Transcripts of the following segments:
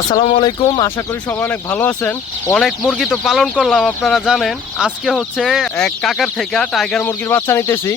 আসসালামু আলাইকুম আশা করি সবাই অনেক ভালো আছেন। অনেক মুরগি তো পালন করলাম আপনারা জানেন। আজকে হচ্ছে এক কাকার থেকে টাইগার মুরগির বাচ্চা নিতেছি।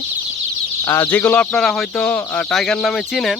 যেগুলো আপনারা হয়তো টাইগার নামে চিনেন।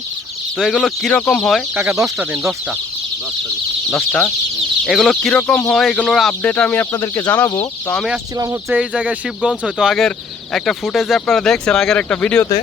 তো এগুলো কীরকম হয়? কাকা দশটা দিন দশটা। দশটা এগুলো কীরকম হয় এগুলোর আপডেট আমি আপনাদেরকে জানাব। তো আমি আসছিলাম হচ্ছে এই জায়গায় শিবগঞ্জ হয়তো আগের একটা ফুটেজে আপনারা দেখছেন আগের একটা ভিডিওতে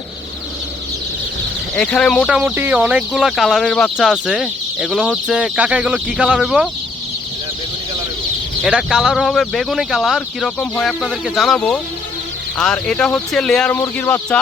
এখানে মোটামুটি অনেকগুলা কালারের বাচ্চা আছে। এগুলো হচ্ছে কাকা এগুলো কি কালার হইব? এটা কালার হবে বেগুনি কালার কীরকম হয় আপনাদেরকে জানাব। আর এটা হচ্ছে লেয়ার মুরগির বাচ্চা।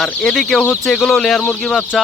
আর এদিকেও হচ্ছে এগুলো লেয়ার মুরগির বাচ্চা।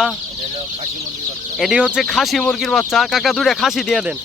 এটি হচ্ছে খাসি মুরগির বাচ্চা। কাকা দুটা খাসি দিয়ে দেন।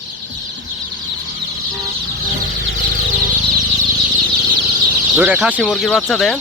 দুটা খাসি মুরগির বাচ্চা দেন।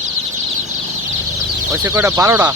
ওইসে কয়টা? বারোটা।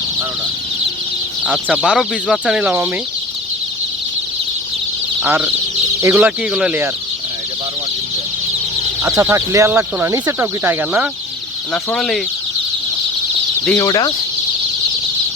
আচ্ছা বারো পিস বাচ্চা নিলাম আমি। আর এগুলা কি এগুলো লেয়ার আচ্ছা থাক লেয়ার লাগতো না। নিচেরটাও কি টাইগার না? না সোনালি। দেখি ওটা।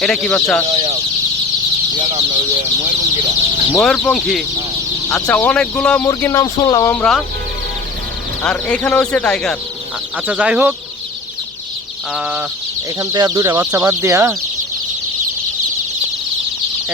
এটা কি বাচ্চা? ময়ূরপঙ্খী আচ্ছা অনেকগুলো মুরগির নাম শুনলাম আমরা। আর এখানে হচ্ছে টাইগার আচ্ছা যাই হোক। এখান থেকে আর দুটা বাচ্চা বাদ দিয়া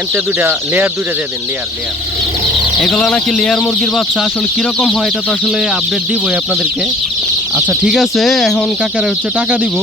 এনতে দুটা লেয়ার দুটা দিয়ে দিন লেয়ার লেয়ার এগুলো নাকি লেয়ার মুরগির বাচ্চা? আসলে কীরকম হয় এটা তো আসলে আপডেট দিবই আপনাদেরকে। আচ্ছা ঠিক আছে এখন কাকার হচ্ছে টাকা দিব।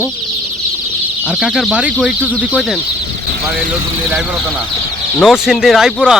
আর কাকার বাড়ি কই? একটু যদি কই দেন। নরসিংদী রায়পুরা।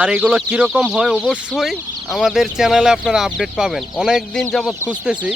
আর এগুলো কীরকম হয়? অবশ্যই আমাদের চ্যানেলে আপনারা আপডেট পাবেন। অনেক দিন যাবৎ খুঁজতেছি।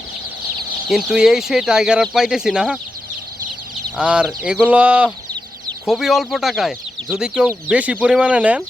কিন্তু এই সেই টাইগার আর পাইতেছি না আর এগুলো খুবই অল্প টাকায়, যদি কেউ বেশি পরিমাণে নেন,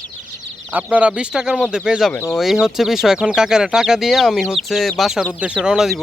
আপনারা বিশ টাকার মধ্যে পেয়ে যাবেন। তো এই হচ্ছে বিষয়, এখন কাকারে টাকা দিয়ে আমি হচ্ছে বাসার উদ্দেশ্যে রওনা দিব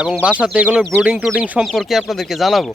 এবং বাসাতে এগুলো ব্রুডিং টুডিং সম্পর্কে আপনাদেরকে জানাব।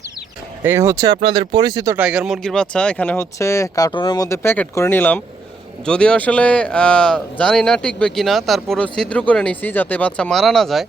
এই হচ্ছে আপনাদের পরিচিত টাইগার মুরগির বাচ্চা, এখানে হচ্ছে কার্টনের মধ্যে প্যাকেট করে নিলাম। যদিও আসলে জানি না টিকবে কিনা, তারপরেও ছিদ্র করে নিছি যাতে বাচ্চা মারা না যায়।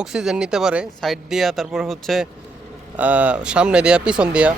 অক্সিজেন নিতে পারে, সাইড দিয়া, তারপর হচ্ছে সামনে দিয়া, পিছন দিয়া।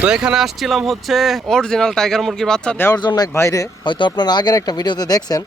তো এখানে আসছিলাম হচ্ছে অরিজিনাল টাইগার মুরগির বাচ্চা দেওয়ার জন্য এক ভাইরে। হয়তো আপনারা আগের একটা ভিডিওতে দেখছেন।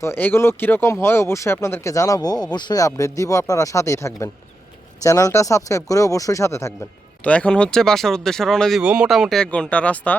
তো এগুলো কীরকম হয় অবশ্যই আপনাদেরকে জানাব। অবশ্যই আপডেট দিব, আপনারা সাথেই থাকবেন। চ্যানেলটা সাবস্ক্রাইব করে অবশ্যই সাথে থাকবেন। তো এখন হচ্ছে বাসার উদ্দেশ্যে রওনা দিব। মোটামুটি এক ঘণ্টা রাস্তা।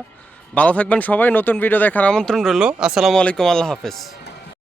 ভালো থাকবেন সবাই। নতুন ভিডিও দেখার আমন্ত্রণ রইল। আসসালামু আলাইকুম। আল্লাহ হাফেজ।